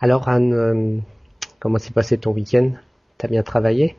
Alors Anne, euh, comment s'est passé ton week-end? T'as bien travaillé?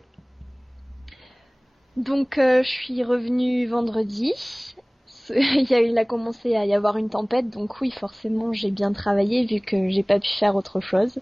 Donc euh, je suis revenue vendredi. Il y a, il a commencé à y avoir une tempête, donc oui, forcément, j'ai bien travaillé vu que j'ai pas pu faire autre chose.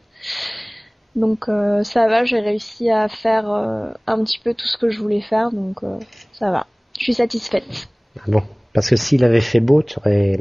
Donc euh, ça va, j'ai réussi à faire euh, un petit peu tout ce que je voulais faire, donc euh, ça va. Je suis satisfaite. Ah Bon, parce que s'il avait fait beau, tu, aurais,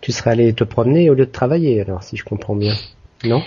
tu serais allé te promener au lieu de travailler, alors si je comprends bien. Non?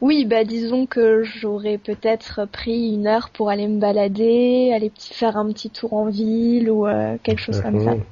Oui, bah disons que j'aurais peut-être pris une heure pour aller me balader, aller faire un petit tour en ville ou euh, quelque chose comme ça.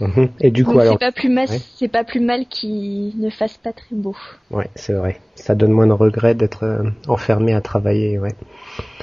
Mhm. Et du coup Donc alors, c'est pas plus mal, Ouais. c'est pas plus mal qu'il ne fasse pas très beau. ouais, c'est vrai. Ça donne moins de regret d'être euh, enfermé à travailler, ouais.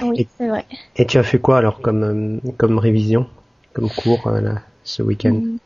Oui, Et- c'est vrai. Et tu as fait quoi alors comme euh, comme révision, comme cours là, ce week-end? Mm.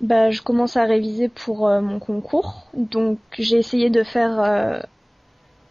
Bah, je commence à réviser pour euh, mon concours, donc j'ai essayé de faire, euh,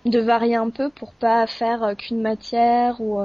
de varier un peu pour pas faire euh, qu'une matière ou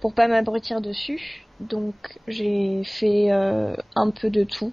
pour pas m'abrutir dessus. Donc j'ai fait un peu de tout.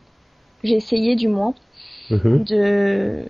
J'ai essayé du moins Mhm. de,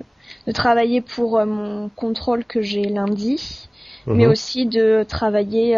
de travailler pour mon contrôle que j'ai lundi, mais Mhm. aussi de travailler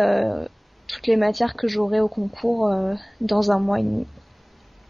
toutes les matières que j'aurai au concours dans un mois et demi.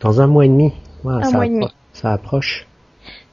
Dans un mois et demi. Un mois et demi. ça approche.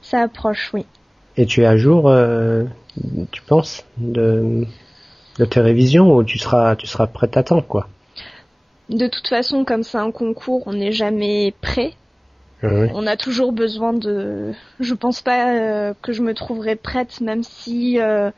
Ça approche, oui. Et tu es à jour, euh, tu penses, de, de tes révisions ou tu seras, tu seras prête à temps, quoi? De toute façon, comme c'est un concours, on n'est jamais prêt. Ouais. On a toujours besoin de. Je pense pas euh, que je me trouverais prête, même si euh,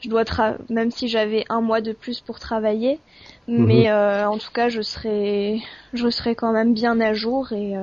je dois tra... même si j'avais un mois de plus pour travailler. Mais euh, en tout cas, je serai, je serai quand même bien à jour et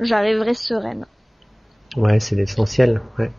j'arriverai sereine. Ouais, c'est l'essentiel. Ouais.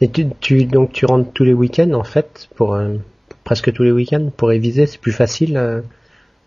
Et tu, tu, donc tu rentres tous les week-ends en fait, pour, euh, presque tous les week-ends pour réviser, c'est plus facile euh,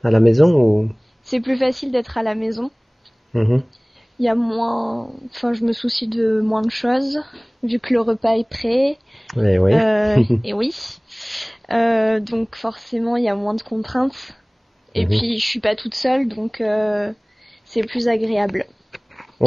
à la maison ou? C'est plus facile d'être à la maison. Mhm. Il y a moins, enfin, je me soucie de moins de choses vu que le repas est prêt. Ouais. Euh, et oui. Euh, donc forcément, il y a moins de contraintes. Et Mhm. puis, je suis pas toute seule, donc c'est plus agréable.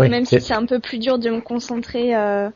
Même si c'est un peu plus dur de me concentrer euh,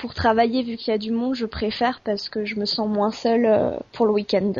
pour travailler, vu qu'il y a du monde, je préfère parce que je me sens moins seule euh, pour le week-end.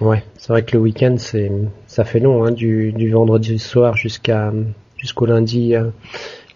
Ouais, c'est vrai que le week-end c'est ça fait long, hein, du, du vendredi soir jusqu'à jusqu'au lundi euh,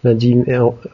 lundi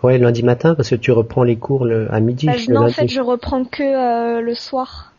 ouais lundi matin parce que tu reprends les cours le, à midi Bah, le non, en lundi fait, je reprends que le soir.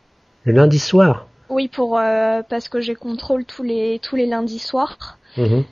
le lundi soir? Oui, pour parce que j'ai contrôle tous les tous les lundis soirs. Mhm.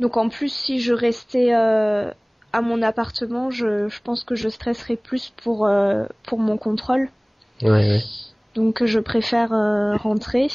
Donc en plus, si je restais euh, à mon appartement, je, je pense que je stresserais plus pour euh, pour mon contrôle. Ouais, ouais. Donc je préfère euh, rentrer.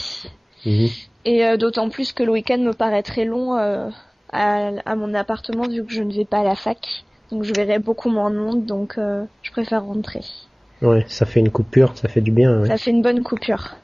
Mhm. Et euh, d'autant plus que le week-end me paraît très long à, à mon appartement vu que je ne vais pas à la fac. Donc je verrai beaucoup moins de monde, donc je préfère rentrer. Ouais, ça fait une coupure, ça fait du bien. Ouais. Ça fait une bonne coupure.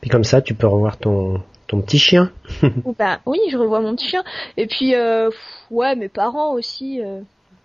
Puis comme ça, tu peux revoir ton ton petit chien. Bah oui, je revois mon petit chien. Et puis euh, ouais, mes parents aussi, euh,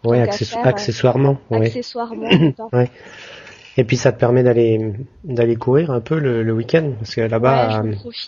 Ouais, faire, euh, accessoirement. Ouais. accessoirement. parents. Et puis ça te permet d'aller d'aller courir un peu le, le week-end parce que là-bas Ouais, à-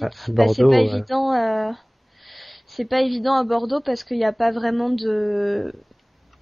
Bah, c'est Bordeaux. pas évident. euh, C'est pas évident à Bordeaux parce qu'il n'y a pas vraiment de.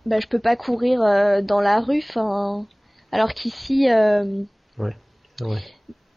Bah, je peux pas courir dans la rue. Enfin, alors qu'ici, ouais.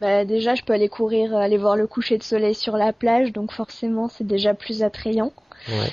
Bah, déjà, je peux aller courir, euh, aller voir le coucher de soleil sur la plage. Donc forcément, c'est déjà plus attrayant. Ouais.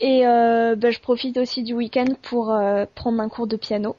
Et euh, bah, je profite aussi du week-end pour euh, prendre un cours de piano,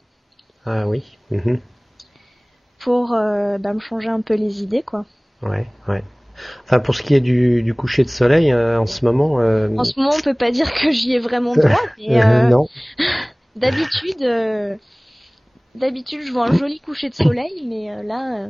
Ah oui. Mhm. pour euh, bah, me changer un peu les idées, quoi. Ouais, ouais. Enfin, pour ce qui est du, du coucher de soleil, euh, en ce moment, euh, En ce moment, on peut pas dire que j'y ai vraiment droit, mais euh, non. D'habitude, d'habitude, je vois un joli coucher de soleil, mais là,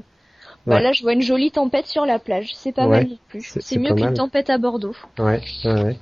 bah, Ouais. là, je vois une jolie tempête sur la plage. C'est pas Ouais, mal non plus. c'est- mieux qu'une tempête à Bordeaux. Ouais, ouais.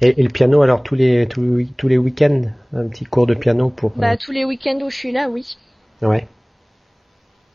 Et, et le piano, alors tous les tous, tous les week-ends, un petit cours de piano pour. Bah, tous les week-ends où je suis là, oui. euh, ouais.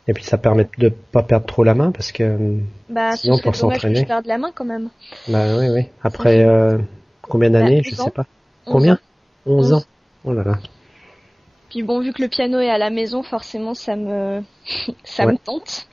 Et puis ça permet de pas perdre trop la main parce que euh, Bah, Sinon, ce pour s'entraîner. je la main quand même. bah oui, oui. Après euh, combien d'années, Bah, je 11 ans. sais pas. 11 Combien ans. 11 11. ans. Oh là là. Puis bon, vu que le piano est à la maison, forcément, ça me, ça Ouais. me tente.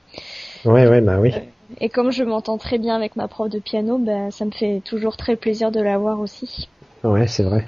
Ouais, ouais, bah oui. Et comme je m'entends très bien avec ma prof de piano, bah, ça me fait toujours très plaisir de la voir aussi. Ouais, c'est vrai.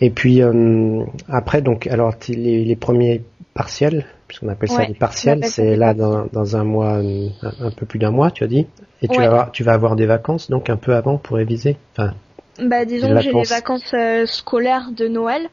Et puis euh, après, donc, alors les, les premiers partiels, puisqu'on appelle ça des partiels. C'est là dans, dans, un mois, un, peu plus d'un mois, tu as dit. Et tu, vas avoir, tu vas avoir des vacances, donc un peu avant pour réviser. Enfin, bah, disons que j'ai les vacances euh, scolaires de Noël.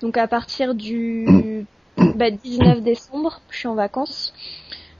Donc à partir du bah, 19 décembre, je suis en vacances.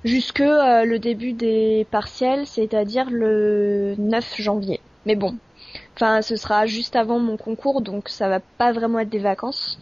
Jusque euh, le début des partiels, c'est-à-dire le 9 janvier. Mais bon, Enfin, ce sera juste avant mon concours, donc ça va pas vraiment être des vacances.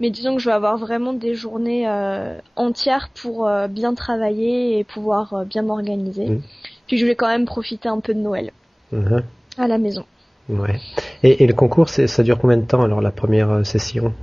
Mais disons que je vais avoir vraiment des journées euh, entières pour euh, bien travailler et pouvoir bien m'organiser. Puis je vais quand même profiter un peu de Noël uh-huh. à la maison. Ouais. Et, et le concours, ça dure combien de temps alors la première session?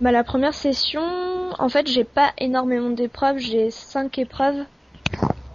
Bah la première session, en fait, j'ai pas énormément d'épreuves. J'ai cinq épreuves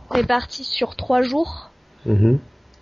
réparties sur trois jours. Mm-hmm.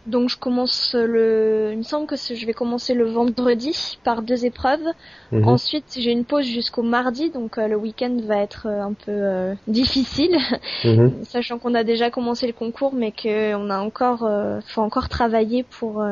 Donc je commence le, il me semble que je vais commencer le vendredi par deux épreuves. Mhm. Ensuite j'ai une pause jusqu'au mardi, donc euh, le week-end va être euh, un peu euh, difficile, mhm. sachant qu'on a déjà commencé le concours, mais qu'on a encore, faut encore travailler pour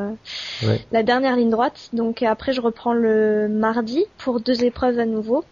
la dernière ligne droite. Donc après je reprends le mardi pour deux épreuves à nouveau,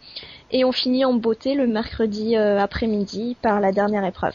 et on finit en beauté le mercredi après-midi par la dernière épreuve.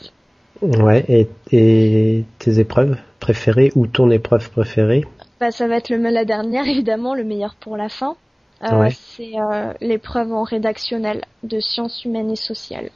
Ouais, et, et tes épreuves préférée ou ton épreuve préférée? Bah, Ça va être le, la dernière, évidemment, le meilleur pour la fin. Euh, c'est euh, l'épreuve en rédactionnel de sciences humaines et sociales.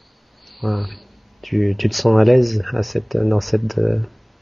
Tu, tu, te sens à l'aise à cette, dans cette euh,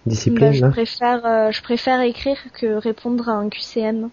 discipline bah, je, préfère, je préfère écrire que répondre à un QCM.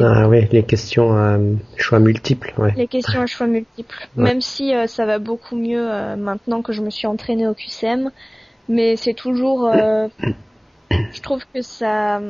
Ah oui, les questions à choix multiples. Ouais. Les questions à choix multiples. Même si ça va beaucoup mieux maintenant que je me suis entraînée au QCM, mais c'est toujours je trouve que ça,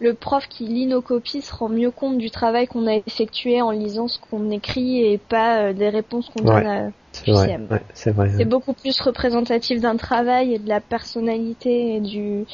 le prof qui lit nos copies se rend mieux compte du travail qu'on a effectué en lisant ce qu'on écrit et pas euh, des réponses qu'on donne à c'est vrai. C'est beaucoup plus représentatif d'un travail et de la personnalité et du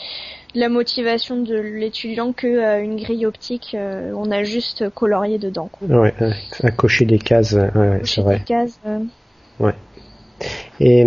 la motivation de l'étudiant que euh, une grille optique. Euh, on a juste colorié dedans. Ouais, à cocher des cases. Ouais, c'est vrai. Des cases. Ouais. Et,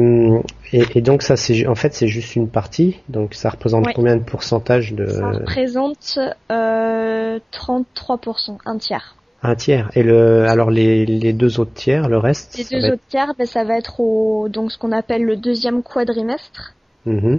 et, et, donc ça, c'est en fait c'est juste une partie. Donc ça représente combien de pourcentage de Ça représente euh, 33%, un tiers. Un tiers. Et le alors les, les deux autres tiers, le reste Les deux autres tiers, ben, ça va être au donc ce qu'on appelle le deuxième quadrimestre. Mm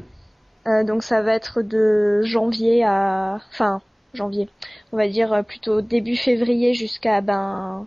euh, donc ça va être de janvier à enfin janvier, on va dire plutôt début février jusqu'à ben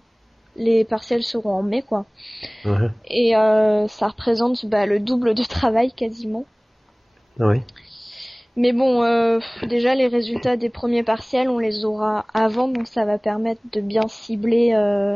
les partiels seront en mai quoi. Et euh, ça représente bah, le double de travail quasiment. Ouais. Mais bon, euh, déjà les résultats des premiers partiels, on les aura avant, donc ça va permettre de bien cibler euh,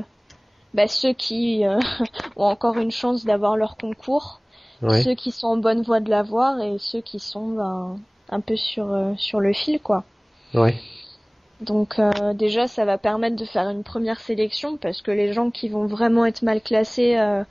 bah, ceux qui ont encore une chance d'avoir leur concours, ceux qui sont en bonne voie de l'avoir et ceux qui sont ben, un peu sur sur le fil quoi. Ouais. Donc euh, déjà, ça va permettre de faire une première sélection parce que les gens qui vont vraiment être mal classés euh,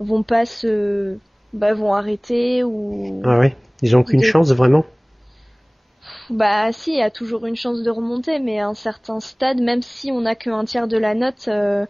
vont pas se, bah, vont arrêter ou. Ah ouais, ils ont qu'une chance vraiment. Bah si, il y a toujours une chance de remonter, mais à un certain stade, même si on n'a qu'un tiers de la note, euh,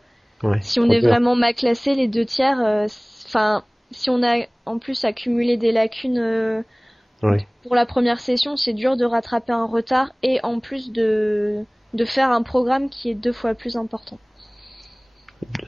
si on est vraiment mal classé, les deux tiers, enfin, si on a en plus accumulé des lacunes pour la première session, c'est dur de rattraper un retard et en plus de, de faire un programme qui est deux fois plus important.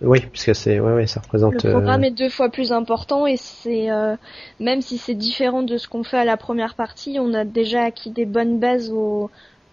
Oui, puisque c'est ouais, ouais, ça représente. Le programme euh, est deux fois plus important et c'est euh, même si c'est différent de ce qu'on fait à la première partie, on a déjà acquis des bonnes bases. Au...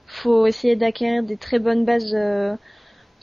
Faut essayer d'acquérir des très bonnes bases euh,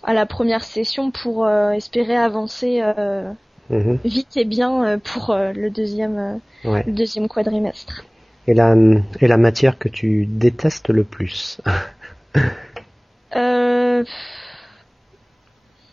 à la première session pour espérer avancer mhm. vite et bien pour le deuxième le deuxième quadrimestre. Et la, et la matière que tu détestes le plus euh...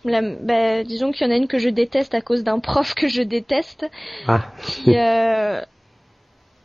bah, disons qu'il y en a une que je déteste à cause d'un prof que je déteste. Ah. Qui, euh...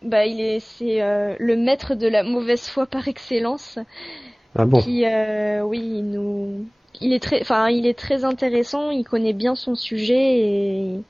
bah, il est, c'est euh, le maître de la mauvaise foi par excellence. Ah bon. Qui, euh, oui, il nous, il est très, enfin, il est très intéressant. Il connaît bien son sujet et,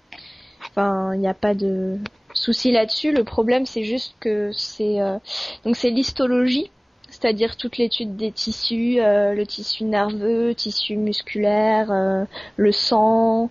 enfin, il n'y a pas de, souci là-dessus. Le problème, c'est juste que c'est euh, donc c'est l'histologie, c'est-à-dire toute l'étude des tissus, euh, le tissu nerveux, tissu musculaire, euh, le sang,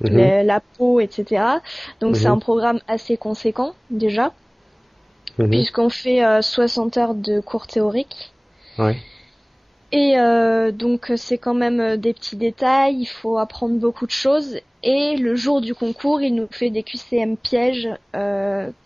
mhm. la peau, etc. Donc c'est mhm. un programme assez conséquent déjà, mhm. puisqu'on fait 60 heures de cours théoriques. Et donc c'est quand même des petits détails, il faut apprendre beaucoup de choses. Et le jour du concours, il nous fait des QCM pièges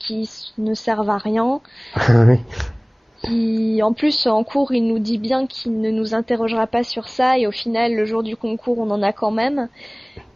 qui ne servent à rien. oui en plus, en cours, il nous dit bien qu'il ne nous interrogera pas sur ça, et au final, le jour du concours, on en a quand même.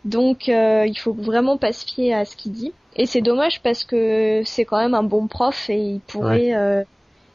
Donc, euh, il faut vraiment pas se fier à ce qu'il dit. Et c'est dommage parce que c'est quand même un bon prof et il pourrait, euh,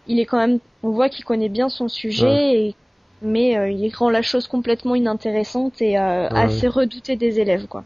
il est quand même, on voit qu'il connaît bien son sujet, et, mais euh, il rend la chose complètement inintéressante et assez redouté des élèves, quoi.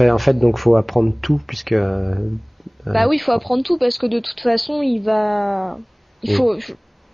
En fait, donc, faut apprendre tout puisque. bah oui, il faut apprendre tout parce que de toute façon, il va, il faut.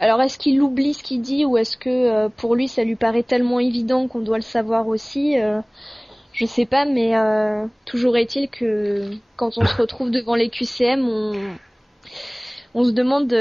Alors est-ce qu'il oublie ce qu'il dit ou est-ce que euh, pour lui ça lui paraît tellement évident qu'on doit le savoir aussi euh, Je sais pas, mais euh, toujours est-il que quand on se retrouve devant les QCM, on, on se demande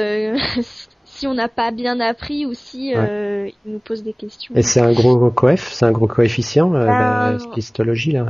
si on n'a pas bien appris ou si il nous pose des questions. Et c'est un gros coef, c'est un gros coefficient bah, la histologie là.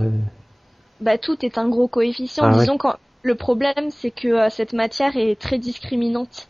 Bah tout est un gros coefficient. Ah Disons quand le problème c'est que cette matière est très discriminante.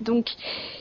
Donc,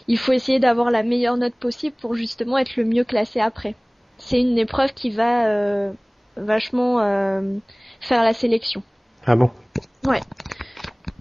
il faut essayer d'avoir la meilleure note possible pour justement être le mieux classé après. C'est une épreuve qui va euh, vachement euh, faire la sélection. Ah bon? Ouais.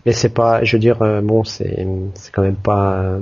Mais c'est pas, je veux dire, euh, bon, c'est c'est quand même pas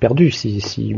perdu si si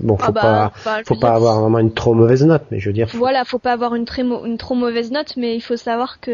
bon faut ah bah, pas faut pas avoir vraiment une trop mauvaise note mais je veux dire voilà faut pas avoir une très une trop mauvaise note mais il faut savoir que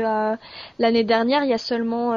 l'année dernière il y a seulement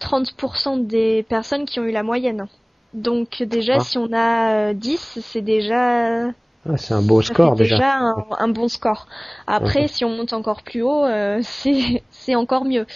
30% des personnes qui ont eu la moyenne donc déjà, ah. si on a 10, euh, c'est déjà... Ah, c'est un beau score déjà. déjà un, bon score. Après, si on monte encore plus haut, euh, c'est encore mieux.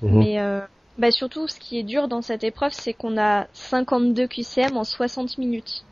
Mhm. Mais euh, bah surtout, ce qui est dur dans cette épreuve, c'est qu'on a 52 QCM en 60 minutes.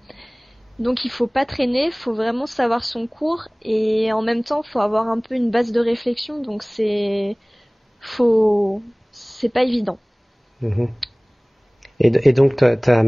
Donc il faut pas traîner, faut vraiment savoir son cours et en même temps, faut avoir un peu une base de réflexion. Donc c'est faut c'est pas évident. Mhm. Et, donc ta, ta,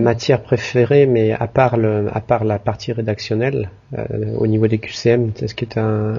matière préférée, mais à part le, à part la partie rédactionnelle, euh, au niveau des QCM, est-ce que tu as un,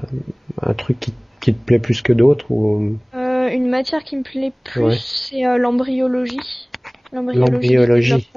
un, truc qui, qui, te plaît plus que d'autres ou euh, Une matière qui me plaît plus, c'est euh, l'embryologie. L'embryologie.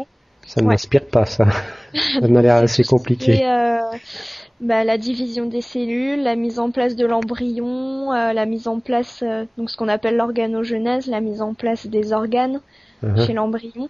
Ça ne m'inspire pas ça. ça m'a l'air assez compliqué. Bah, la division des cellules, la mise en place de l'embryon, la mise en place donc ce qu'on appelle l'organogenèse, la mise en place des organes, Uh-huh. chez l'embryon.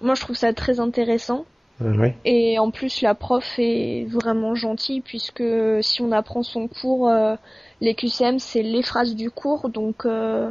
Moi, je trouve ça très intéressant. Uh-huh. Et en plus, la prof est vraiment gentille puisque si on apprend son cours, euh, les QCM, c'est les phrases du cours, donc euh,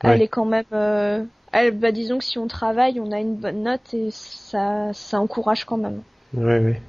elle est quand même. Euh, elle, bah, disons que si on travaille, on a une bonne note et ça, ça encourage quand même. Ouais, ouais.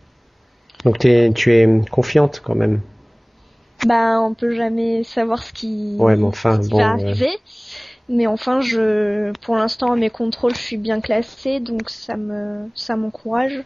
Donc es, tu es confiante quand même. Bah, on peut jamais savoir ce qui, ouais, mais enfin, bon, va arriver. Mais enfin, je, pour l'instant, à mes contrôles, je suis bien classée, donc ça me, ça m'encourage.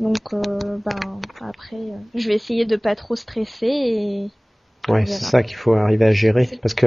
Donc, euh, ben, après, euh, je vais essayer de pas trop stresser et. Ouais, c'est ça qu'il faut arriver à gérer, parce que.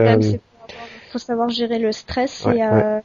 Il faut savoir gérer le stress et euh,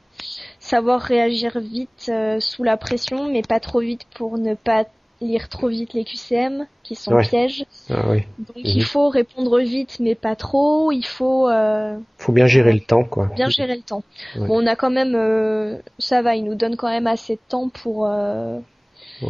savoir réagir vite euh, sous la pression, mais pas trop vite pour ne pas lire trop vite les QCM qui sont pièges. Ah, oui. Donc il mhm. faut répondre vite mais pas trop, il faut euh... faut bien gérer le temps quoi. Bien gérer le temps. Bon, on a quand même ça va, il nous donne quand même assez de temps pour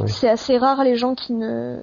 c'est assez rare les gens qui ne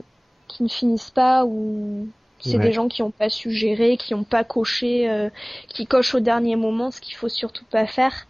qui ne finissent pas ou c'est des gens qui n'ont pas su gérer, qui n'ont pas coché, euh, qui cochent au dernier moment, ce qu'il faut surtout pas faire,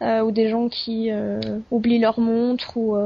euh, ou des gens qui euh, oublient leur montre ou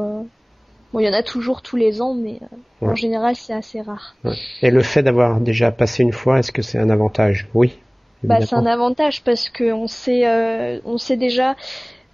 Bon, il y en a toujours tous les ans, mais euh, en général, c'est assez rare. Et le fait d'avoir déjà passé une fois, est-ce que c'est un avantage? Oui. Bah, c'est un avantage parce que on sait, euh, on sait déjà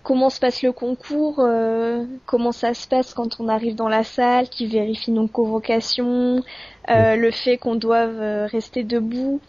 comment se passe le concours, euh, comment ça se passe quand on arrive dans la salle, qui vérifie nos convocations, le fait qu'on doive rester debout.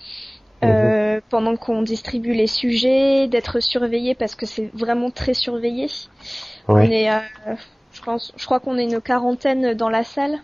Mhm. pendant qu'on distribue les sujets, d'être surveillé parce que c'est vraiment très surveillé. On est, je crois qu'on est une quarantaine dans la salle.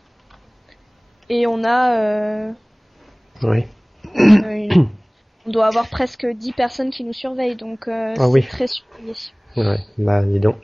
Et on a. Euh, oui. on doit avoir presque 10 personnes qui nous surveillent, donc euh, ah c'est très surveillé. Ouais, bah dis donc.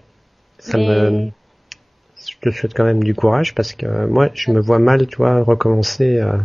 Ça me. Je te souhaite quand même du courage parce que moi, je me vois mal, tu vois, recommencer. Euh,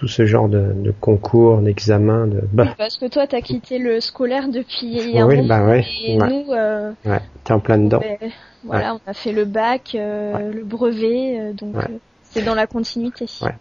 tout ce genre de, concours, d'examens, de. Bah. parce que toi, t'as quitté le scolaire depuis un oui, bah ouais, et nous. Euh, ouais, t'es en plein dedans. voilà, on a fait le bac, euh, le brevet, euh, donc C'est dans la continuité. Ouais.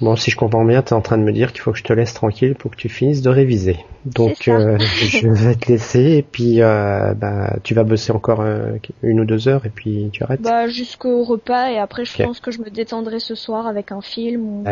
Bon, si je comprends bien, tu es en train de me dire qu'il faut que je te laisse tranquille pour que tu finisses de réviser. Donc, euh, je vais te laisser et puis euh, bah, tu vas bosser encore euh, une ou deux heures et puis tu arrêtes. Bah, jusqu'au repas et après, je pense que je me détendrai ce soir avec un film ou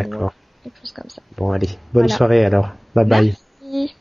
quelque chose comme ça. Bon, allez, bonne soirée alors. Bye bye. Merci.